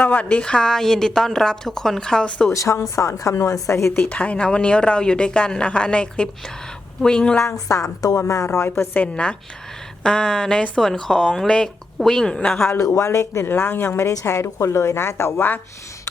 สวัสดีค่ะ ยินดีต้อนรับทุกคนเข้าสู่ช่องสอนคำนวณสถิติไทยนะ วันนี้เราอยู่ด้วยกันนะคะ ในคลิปวิ่งล่าง 3 ตัวมา 100%นะในส่วนของเลขวิ่งนะคะ หรือว่าเลขเด่นล่างยังไม่ได้ใช้ทุกคนเลยนะ แต่ว่า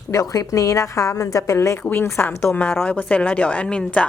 เดี๋ยวคลิปนี้นะคะ มันจะเป็นเลขวิ่ง 3 ตัวมา 100%แล้วเดี๋ยวแอดมินจะ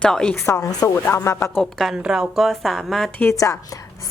เจาะอีก 2 สูตรเอามาประกบกัน เราก็สามารถที่จะ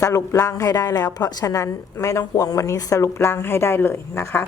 สรุปล่างให้ได้แล้ว เพราะฉะนั้นไม่ต้องห่วงวันนี้สรุปล่างให้ได้เลยนะคะ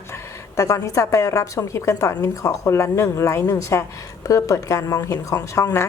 แต่ก่อนที่จะไปรับชมคลิปกันต่อมินขอคนละหนึ่งไลค์หนึ่งแชร์ เพื่อเปิดการมองเห็นของช่องนะ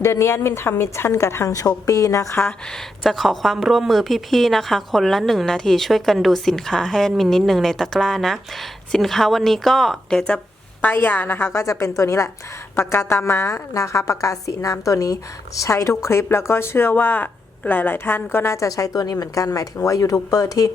เดือนนี้แอดมินทำมิชชั่นกับทางโชปี้นะคะ จะขอความร่วมมือพี่ๆนะคะ คนละหนึ่งนาทีช่วยกันดูสินค้าให้แอดมินนิดหนึ่งในตะกร้านะ สินค้าวันนี้ก็เดี๋ยวจะป้ายยานะคะ ก็จะเป็นตัวนี้แหละปากกาตาม้านะคะปากกาสีน้ำตัวนี้ใช้ทุกคลิปแล้วก็เชื่อว่า หลาย ๆ ท่านก็น่าจะใช้ตัวนี้เหมือนกัน หมายถึงว่ายูทูบเบอร์ที่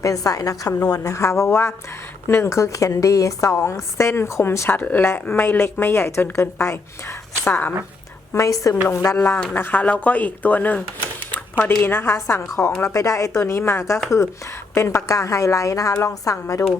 เป็นสายนักคำนวณนะคะ เพราะว่า 1 คือเขียนดี 2 เส้นคมชัดและไม่เล็กไม่ใหญ่จนเกินไป 3 ไม่ซึมลงด้านล่างนะคะ แล้วก็อีกตัวหนึ่งพอดีนะคะ สั่งของเราไปได้ไอตัวนี้มาก็คือเป็นปากกาไฮไลท์นะคะ ลองสั่งมาดู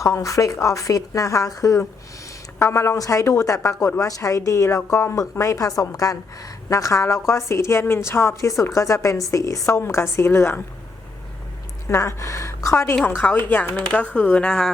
ของ Flex Office นะคะ คือเอามาลองใช้ดูแต่ปรากฏว่าใช้ดีแล้วก็หมึกไม่ผสมกัน นะคะแล้วก็สีที่แอดมินชอบที่สุดก็จะเป็นสีส้มกับสีเหลืองนะข้อดีของเขาอีกอย่างหนึ่งก็คือนะคะ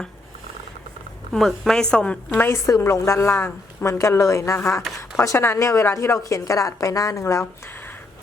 หมึกไม่สมไม่ซึมลงด้านล่างเหมือนกันเลยนะคะ เพราะฉะนั้นเนี่ยเวลาที่เราเขียนกระดาษไปหน้าหนึ่งแล้ว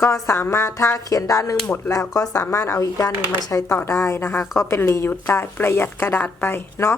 ก็สามารถถ้าเขียนด้านหนึ่งหมดแล้วก็สามารถเอาอีกด้านหนึ่งมาใช้ต่อได้นะคะ ก็เป็นรียูสได้ประหยัดกระดาษไปเนาะ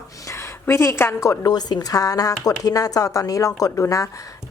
วิธีการกดดูสินค้านะคะ กดที่หน้าจอตอนนี้ลองกดดูนะ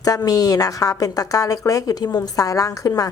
จะมีนะคะเป็นตะกร้าเล็กๆ อยู่ที่มุมซ้ายล่างขึ้นมา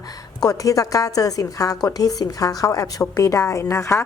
กดที่ตะกร้าเจอสินค้ากดที่สินค้าเข้าแอปช้อปปีได้นะคะ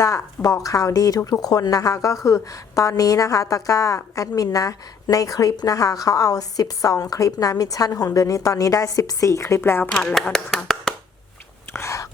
จะบอกข่าวดีทุกๆคนนะคะ ก็คือตอนนี้นะคะตะกร้าแอดมินนะในคลิปนะคะเขาเอา 12 คลิปนะมิชชั่นของเดือนนี้ตอนนี้ได้ 14 คลิปแล้วผ่านแล้วนะคะ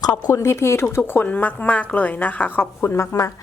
ขอบคุณพี่ๆทุกๆคนมาก ๆ เลยนะคะ ขอบคุณมาก ๆ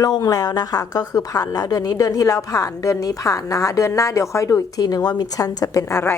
โล่งแล้วนะคะ ก็คือผ่านแล้วเดือนนี้เดือนที่แล้วผ่านเดือนนี้ผ่านนะคะ เดือนหน้าเดี๋ยวค่อยดูอีกทีหนึ่งว่ามิชชั่นจะเป็นอะไร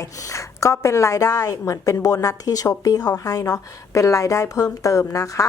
ก็เป็นรายได้เหมือนเป็นโบนัสที่ช้อปปี้เขาให้เนาะเป็นรายได้เพิ่มเติมนะคะ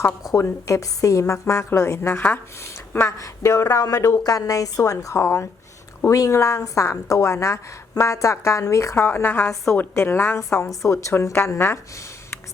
ขอบคุณ FC มาก ๆ เลยนะคะ มาเดี๋ยวเรามาดูกันในส่วนของวิ่งล่าง 3 ตัวนะ มาจากการวิเคราะห์นะคะ สูตรเด่นล่าง 2 สูตรชนกันนะ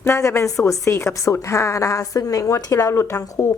น่าจะเป็นสูตร 4 กับสูตร 5 นะคะ ซึ่งในงวดที่แล้วหลุดทั้งคู่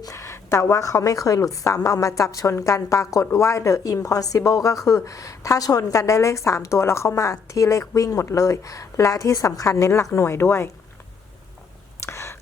แต่ว่าเขาไม่เคยหลุดซ้ำเอามาจับชนกันปรากฏว่า The Impossible ก็คือ ถ้าชนกันได้เลข 3 ตัวแล้วเข้ามาที่เลขวิ่งหมดเลย และที่สำคัญเน้นหลักหน่วยด้วย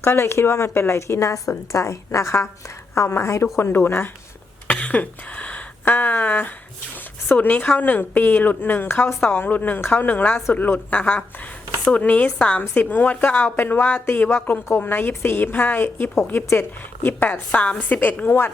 ก็เลยคิดว่ามันเป็นอะไรที่น่าสนใจนะคะ เอามาให้ทุกคนดูนะสูตรนี้เข้า 1 ปี หลุด 1 เข้า 2 หลุด 1 เข้า 1 ล่าสุดหลุดนะคะ สูตรนี้ 30 งวดก็เอาเป็นว่าตีว่ากลมๆนะ 24 25 26 27 28 31 งวด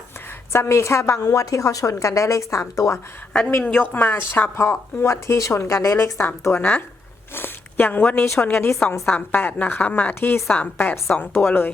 จะมีแค่บางงวดที่เขาชนกันได้เลข 3 ตัวแอดมินยกมาเฉพาะงวดที่ชนกันได้เลข 3 ตัวนะ อย่างงวดนี้ชนกันที่ 238 นะคะ มาที่ 38 2 ตัวเลย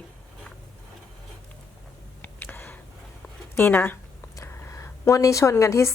นี่นะงวดนี้ชนกันที่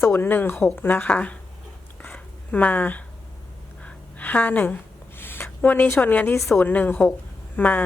016 นะคะ มา 51ง วันนี้ชนกันที่ 016 มา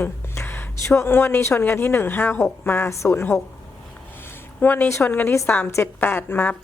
51 ช่วงงวดนี้ชนกันที่ 156 มา 06 งวดนี้ชนกันที่ 378 มา 87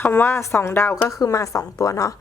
คำว่า 2 ดาวก็คือมา 2 ตัวเนาะ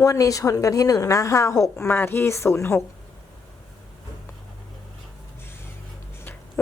งวดนี้ชนกันที่1นะ56 มาที่ 06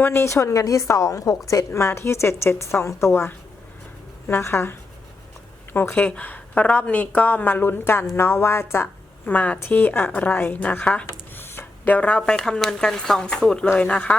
วดนี้ชนกันที่สองหกเจ็ดมาที่เจ็ดเจ็ดสองตัวนะคะ โอเค รอบนี้ก็มาลุ้นกันเนาะว่าจะมาที่อะไรนะคะ เดี๋ยวเราไปคำนวณกัน2สูตรเลยนะคะ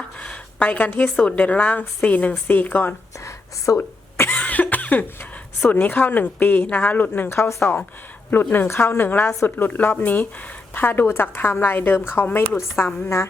ไปกันที่สูตรเด่นล่าง414ก่อน สูตร สูตรนี้เข้า1ปีนะคะ หลุด1เข้า2หลุด1เข้า1ล่าสุดหลุดรอบนี้ ถ้าดูจากไทม์ไลน์เดิมเขาไม่หลุดซ้ำนะ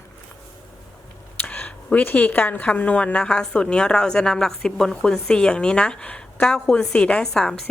วิธีการคำนวณนะคะ สูตรนี้เราจะนำหลัก 10 บนคูณ 4 อย่างนี้นะ9คูณ4ได้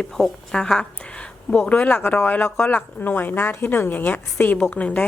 36 นะคะ บวกด้วยหลักร้อยแล้วก็หลักหน่วยหน้าที่ 1 อย่างเงี้ย4บวก1ได้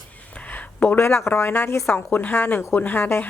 5 บวกด้วยหลักร้อยหน้าที่2คูณ5 1คูณ5ได้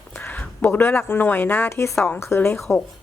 5 บวกด้วยหลักหน่วยหน้าที่ 2 คือเลข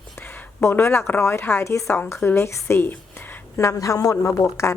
6 บวกด้วยหลักร้อยท้ายที่ 2 คือเลข 4นำทั้งหมดมาบวกกัน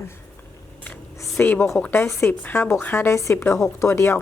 สี่บวกหกได้สิบห้าบวกห้าได้สิบเหลือหกตัวเดียว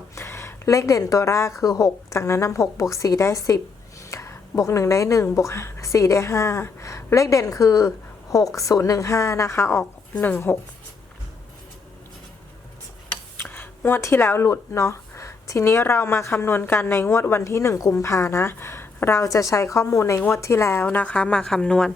เลขเด่นตัวแรกคือหกจากนั้นนำหกบวกสี่ได้สิบบวกหนึ่งได้หนึ่งบวกสี่ได้ห้าเลขเด่นคือหกศูนย์หนึ่งห้านะคะ ออกหนึ่งหกงวดที่แล้วหลุดเนาะ ทีนี้เรามาคำนวณกันในงวดวันที่หนึ่งกุมภานะ เราจะใช้ข้อมูลในงวดที่แล้วนะคะ มาคำนวณ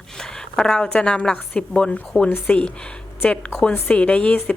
เราจะนำหลักสิบบนคูณสี่เจ็ดคูณสี่ได้ยี่สิ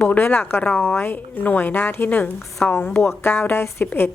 บวกด้วยหลักร้อย หน่วยหน้าที่หนึ่งสองบวกเก้าได้สิบเอ็ด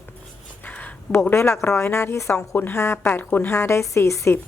บวกด้วยหลักร้อยหน้าที่สองคูณห้าแปดคูณห้าได้สี่สิบ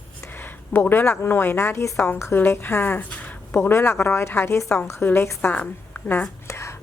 บวกด้วยหลักหน่วยหน้าที่สองคือเลขห้าบวกด้วยหลักร้อยท้ายที่สองคือเลขสามนะ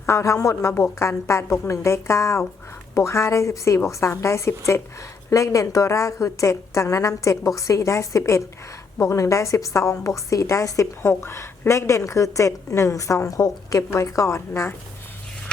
เอาทั้งหมดมาบวกกันแปดบวกหนึ่งได้เก้าบวกห้าได้สิบสี่บวกสามได้สิบเจ็ดเลขเด่นตัวแรกคือเจ็ดจากนั้นนำเจ็ดบวกสี่ได้สิ บวกหนึ่งได้สิบสองบวกสี่ได้สิบหกเลขเด่นคือเจ็ดหนึ่งสองหกเก็บไว้ก่อนนะ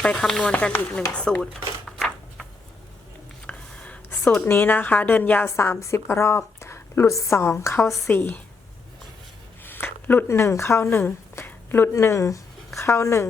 ไปคำนวณกันอีกหนึ่งสูตร สูตรนี้นะคะ เดินยาวสามสิบรอบ หลุดสองเข้าสี่หลุดหนึ่งเข้าหนึ่งหลุดหนึ่งเข้าหนึ่ง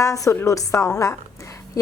ล่าสุดหลุดสองละ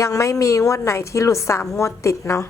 ยังไม่มีงวดไหนที่หลุดสามงวดติดเนาะ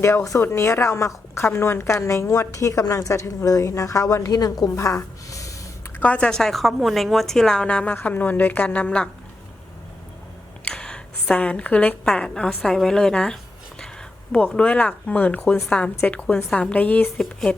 เดี๋ยวสูตรนี้เรามาคำนวณกันในงวดที่กำลังจะถึงเลยนะคะ วันที่หนึ่งกุมภาก็จะใช้ข้อมูลในงวดที่แล้วนะมาคำนวณโดยการนำหลัก แสนคือเลขแปดเอาใส่ไว้เลยนะ บวกด้วยหลักหมื่นคูณสามเจ็ดคูณสามได้ยี่สิบเอ็ด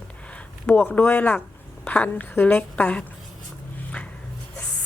บวกด้วยหลักพันคือเลขแปด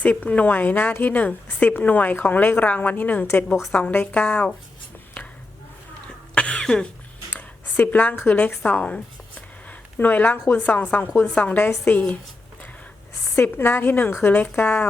สิบหน่วยหน้าที่หนึ่งสิบหน่วยของเลขรางวัลที่หนึ่งเจ็ดบวกสองได้เก้า สิบล่างคือเลขสองหน่วยล่างคูณสองสองคูณสองได้สี่สิบหน้าที่หนึ่งคือเลขเก้า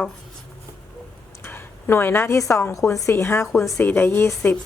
หน่วยหน้าที่สองคูณสี่ห้าคูณสี่ได้ยี่สิบ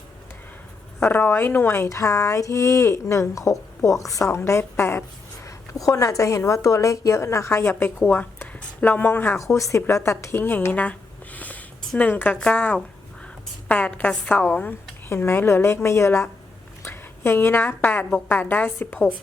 ร้อยหน่วยท้ายที่หนึ่งหกบวกสองได้แปดทุกคนอาจจะเห็นว่าตัวเลขเยอะนะคะ อย่าไปกลัว เรามองหาคู่สิบแล้วตัดทิ้งอย่างนี้นะหนึ่งกับเก้าแปดกับสองเห็นไหมเหลือเลขไม่เยอะละ อย่างนี้นะแปดบวกแปดได้สิบหก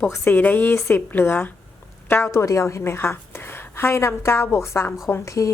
บวกสี่ได้ยี่สิบเหลือเก้าตัวเดียวเห็นไหมคะ ให้นำเก้าบวกสามคงที่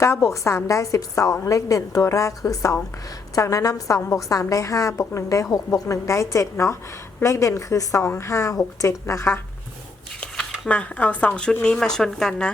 เก้าบวกสามได้สิบสองเลขเด่นตัวแรกคือสองจากนั้นนำสองบวกสามได้ห้าบวกหนึ่งได้หกบวกหนึ่งได้เจ็ดเนาะ เลขเด่นคือสองห้าหกเจ็ดนะคะ มาเอาสองชุดนี้มาชนกันนะ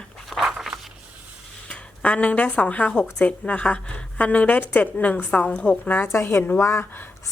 อันหนึงได้สองห้าหกเจ็ดนะคะ อันนึงได้เจ็ดหนึ่งสองหกนะ จะเห็นว่า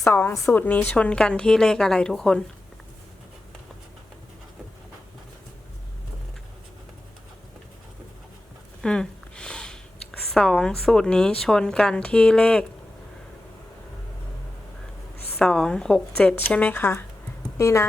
สองสูตรนี้ชนกันที่เลขอะไรทุกคน อืมสองสูตรนี้ชนกันที่เลขสองหกเจ็ดใช่ไหมคะ นี่นะ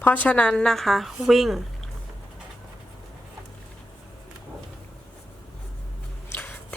เพราะฉะนั้นนะคะวิ่ง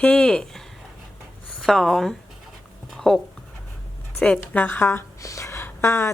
ที่สองหกเจ็ดนะคะ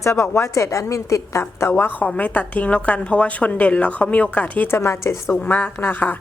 จะบอกว่าเจ็ดแอดมินติดดับ แต่ว่าขอไม่ตัดทิ้งแล้วกัน เพราะว่าชนเด่นแล้วเขามีโอกาสที่จะมาเจ็ดสูงมากนะคะ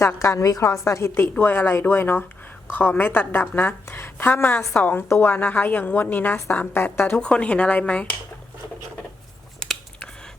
จากการวิเคราะห์สถิติด้วยอะไรด้วยเนาะขอไม่ตัดดับนะ ถ้ามาสองตัวนะคะ อย่างงวดนี้นะสามแปดแต่ทุกคนเห็นอะไรไหม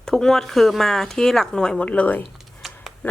ทุกงวดคือมาที่หลักหน่วยหมดเลย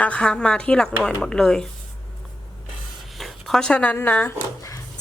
นะคะ มาที่หลักหน่วยหมดเลย เพราะฉะนั้นนะ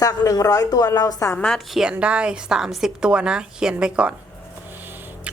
จาก 100 ตัวเราสามารถเขียนได้ 30 ตัวนะ เขียนไปก่อน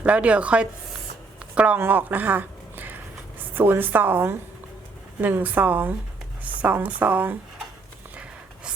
แล้วเดี๋ยวค่อยกรองออกนะคะ 02 12 22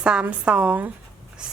32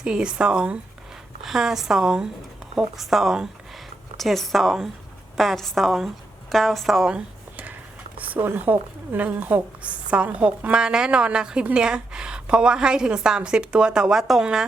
42 52 62 72 82 92 06 16 26 มาแน่นอนนะคลิปเนี้ย เพราะว่าให้ถึง 30 ตัวแต่ว่าตรงนะ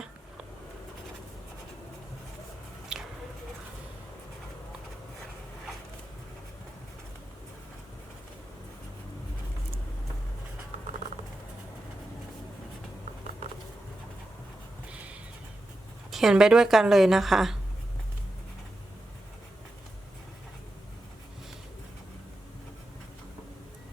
เขียนไปด้วยกันเลยนะคะ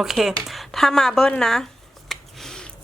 โอเค ถ้ามาเบิ้ลนะ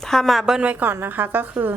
ถ้ามาเบิ้ลไว้ก่อนนะคะก็คือ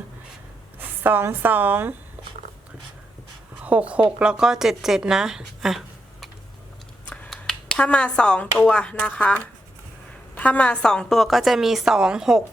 สองสองหกหกแล้วก็เจ็ดเจ็ดนะ อะ ถ้ามาสองตัวนะคะ ถ้ามาสองตัวก็จะมีสองหก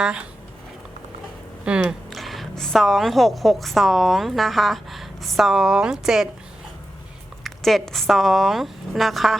นะ อืมสองหกหกสองนะคะสองเจ็ดเจ็ดสองนะคะ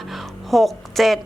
หกเจ็ด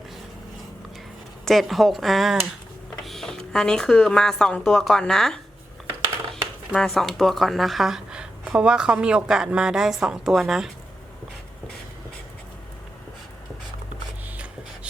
เจ็ดหกอ่า อันนี้คือมาสองตัวก่อนนะ มาสองตัวก่อนนะคะ เพราะว่าเขามีโอกาสมาได้สองตัวนะ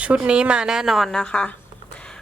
ชุดนี้มาแน่นอนนะคะ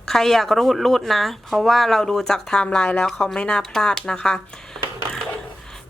ใครอยากรูดรูดนะ เพราะว่าเราดูจากไทม์ไลน์แล้วเขาไม่น่าพลาดนะคะ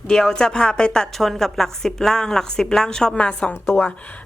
เดี๋ยวจะพาไปตัดชนกับหลักสิบล่าง หลักสิบล่างชอบมาสองตัว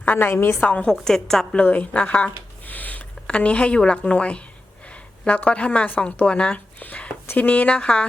อันไหนมีสองหกเจ็ดจับเลยนะคะ อันนี้ให้อยู่หลักหน่วย แล้วก็ถ้ามาสองตัวนะ ทีนี้นะคะ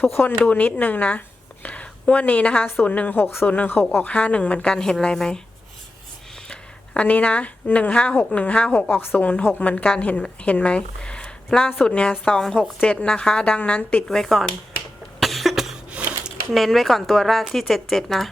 ทุกคนดูนิดนึงนะงวันนี้นะคะศูนย์หนึ่งหกศูนย์หนึ่งหกออกห้าหนึ่งเหมือนกันเห็นอะไรไหม อันนี้นะหนึ่งห้าหกหนึ่งห้าหกออกศูนย์หกเหมือนกันเห็นเห็นไหม ล่าสุดเนี่ยสองหกเจ็ดนะคะ ดังนั้นติดไว้ก่อน เน้นไว้ก่อนตัวแรกที่เจ็ดเจ็ดนะ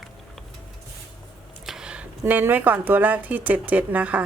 เน้นไว้ก่อนตัวแรกที่เจ็ดเจ็ดนะคะ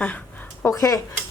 อะ โอเค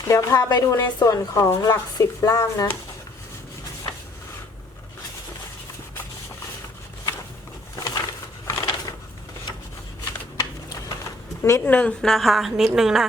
เดี๋ยวพาไปดูในส่วนของหลักสิบล่างนะนิดนึงนะคะ นิดนึงนะ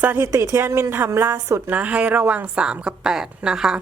สถิติที่แอดมินทำล่าสุดนะ ให้ระวัง 3 กับ 8 นะคะ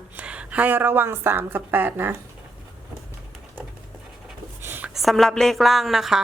ให้ระวัง 3 กับ 8 นะสำหรับเลขล่างนะคะ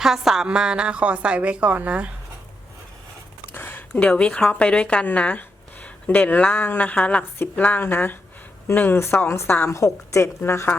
ถ้า 3 มานะ ขอใส่ไว้ก่อนนะ เดี๋ยววิเคราะห์ไปด้วยกันนะ เด่นล่างนะคะ หลัก10ล่างนะ1 2 3 6 7นะคะ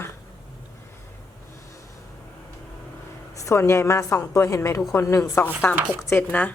ส่วนใหญ่มาสองตัวเห็นไหมทุกคนหนึ่งสองสามหกเจ็ดนะ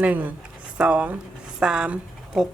หนึ่งสองสามหก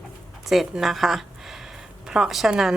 เจ็ดนะคะ เพราะฉะนั้น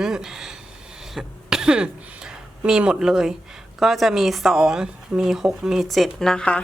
มีหมดเลย ก็จะมีสองมีหกมีเจ็ดนะคะ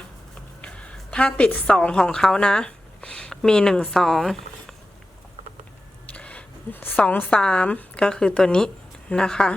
ถ้าติดสองของเขานะ มีหนึ่งสองสองสามก็คือตัวนี้นะคะ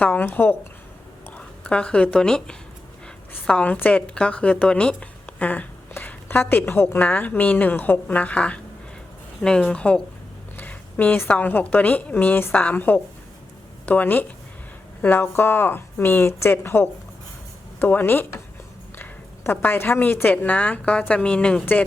สองหกก็คือตัวนี้สองเจ็ดก็คือตัวนี้อะถ้าติดหกนะ มีหนึ่งหกนะคะหนึ่งหกมีสองหกตัวนี้มีสามหกตัวนี้ แล้วก็มีเจ็ดหกตัวนี้ ต่อไปถ้ามีเจ็ดนะ ก็จะมีหนึ่งเจ็ด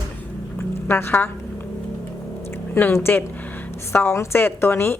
นะคะหนึ่งเจ็ดสองเจ็ดตัวนี้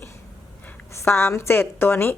สามเจ็ดตัวนี้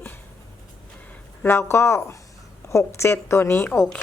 แล้วก็หกเจ็ดตัวนี้ โอเค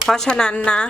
เพราะฉะนั้นนะ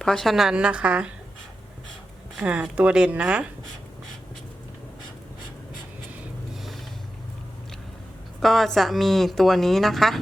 เพราะฉะนั้นนะคะ อ่า ตัวเด่นนะก็จะมีตัวนี้นะคะ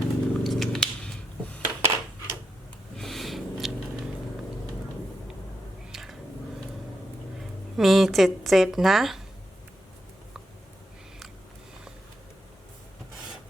มี เจ็ดเจ็ดนะ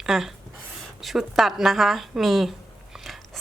อะ ชุดตัดนะคะ มี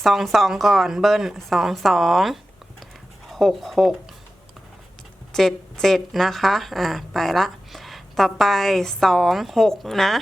สองสองก่อนเบิ้ลสองสองหกหกเจ็ดเจ็ดนะคะ อ่าไปละ ต่อไปสองหกนะ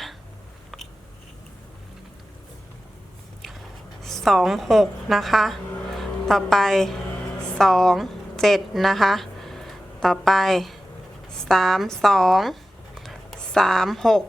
สองหกนะคะ ต่อไปสองเจ็ดนะคะ ต่อไป สามสองสามหก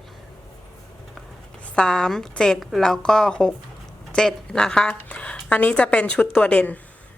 สามเจ็ดแล้วก็หกเจ็ดนะคะ อันนี้จะเป็นชุดตัวเด่น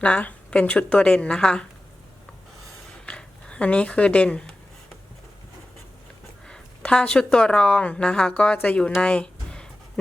นะ เป็นชุดตัวเด่นนะคะ อันนี้คือเด่น ถ้าชุดตัวรองนะคะก็จะอยู่ใน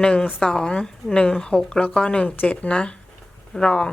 หนึ่งสองหนึ่งหกแล้วก็หนึ่งเจ็ดนะ รอง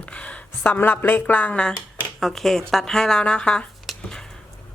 สำหรับเลขล่างนะ โอเค ตัดให้แล้วนะคะ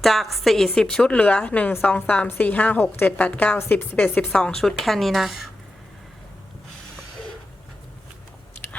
จาก 40 ชุดเหลือ 1 2 3 4 5 6 7 8 9 10 11 12 ชุดแค่นี้นะ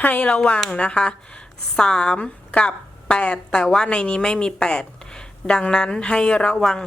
ให้ระวังนะคะ 3 กับ 8 แต่ว่าในนี้ไม่มี 8 ดังนั้นให้ระวัง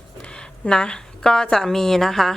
3 นะ ก็จะมีนะคะ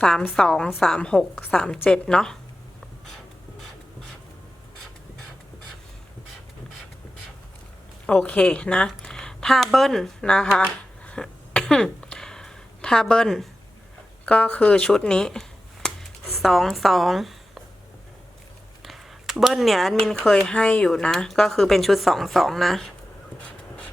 3 2 3 6 3 7 เนาะ โอเคนะถ้าเบิ้ลนะคะถ้าเบิ้ลก็คือชุดนี้สองสองเบิ้ลเนี่ยแอดมินเคยให้อยู่นะ ก็คือเป็นชุดสองสองนะ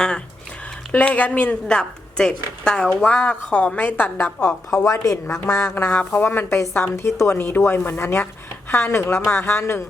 อะเลขแอดมินดับเจ็ดแต่ว่าขอไม่ตัดดับออกเพราะว่าเด่นมากๆนะคะ เพราะว่ามันไปซ้ำที่ตัวนี้ด้วยเหมือนอันเนี้ยห้าหนึ่งแล้วมาห้าหนึ่ง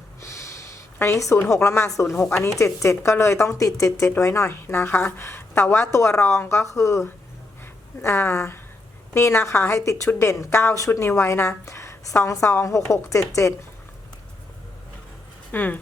อันนี้ศูนย์หกล้วมาศูนย์หกอันนี้เจ็ดเจ็ดก็เลยต้องติดเจ็ดเจ็ดไว้หน่อยนะคะ แต่ว่าตัวรองก็คืออ่านี่นะคะ ให้ติดชุดเด่นเก้าชุดนี้ไว้นะสองสองหกหกเจ็ดเจ็ดอืม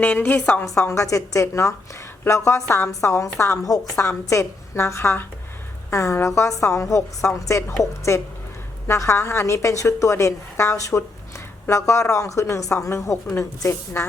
เน้นที่สองสองกับเจ็ดเจ็ดเนาะแล้วก็สามสองสามหกสามเจ็ดนะคะ อ่า แล้วก็สองหกสองเจ็ดหกเจ็ดนะคะ อันนี้เป็นชุดตัวเด่นเก้าชุด แล้วก็รองคือหนึ่งสองหนึ่งหกหนึ่งเจ็ดนะ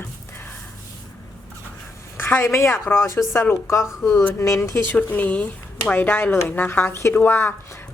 ใครไม่อยากรอชุดสรุปก็คือเน้นที่ชุดนี้ไว้ได้เลยนะคะ คิดว่า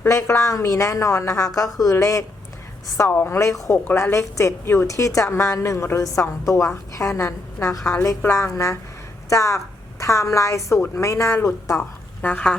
เลขล่างมีแน่นอนนะคะ ก็คือเลข 2 เลข 6 และเลข 7 อยู่ที่จะมา 1 หรือ 2 ตัวแค่นั้นนะคะ เลขล่างนะ จากไทม์ไลน์สูตรไม่น่าหลุดต่อนะคะ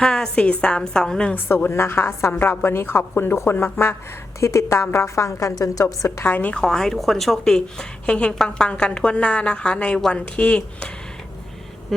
5 4 3 2 1 0 นะคะสำหรับวันนี้ขอบคุณทุกคนมาก ๆ ที่ติดตามรับฟังกันจนจบสุดท้ายนี้ขอให้ทุกคนโชคดี เฮงๆ ปัง ๆ กันทั่วหน้านะคะ ในวันที่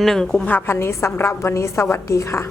1 กุมภาพันธ์นี้สำหรับวันนี้สวัสดีค่ะ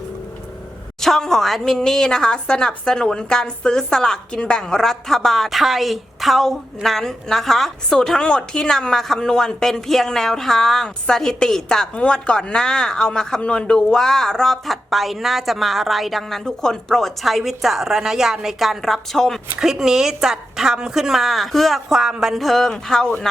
ช่องของแอดมินนี่นะคะ สนับสนุนการซื้อสลากกินแบ่งรัฐบาลไทยเท่านั้นนะคะ สูตรทั้งหมดที่นำมาคำนวณเป็นเพียงแนวทาง สถิติจากงวดก่อนหน้า เอามาคำนวณดูว่ารอบถัดไปน่าจะมาอะไรดังนั้นทุกคนโปรดใช้วิจารณญาณในการรับชม คลิปนี้จัดทำขึ้นมาเพื่อความบันเทิงเท่านั้น